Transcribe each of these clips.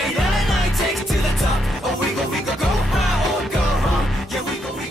い。られない Top speed of the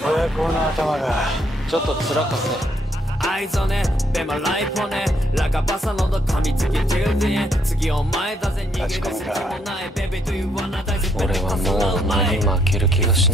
親子の頭がちょっとかね、ベマライポ、ラバサノド噛みつき中次お前だぜ。俺はもう負ける気がし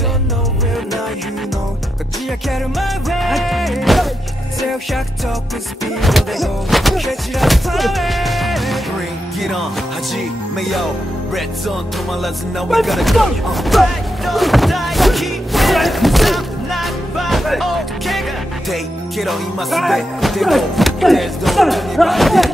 Mayo, red zone, Tomala's now we gotta go. Fight, don't die, keep it, not by, okay. Take, kiddo, he must be dead. Go, there's no turning back.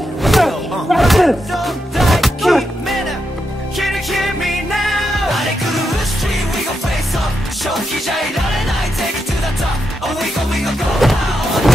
Don't die, keep it, up. can you hear me now? I could the street, we gon' face up. Show Kijay, not and I take it to the top. Oh, we gon', we gon' go now.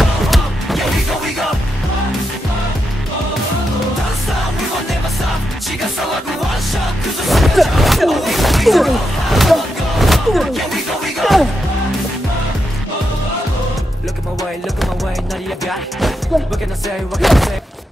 Look at my way, look at my way, not yet guy. What can I say, what can I say?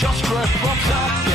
Shot straight from top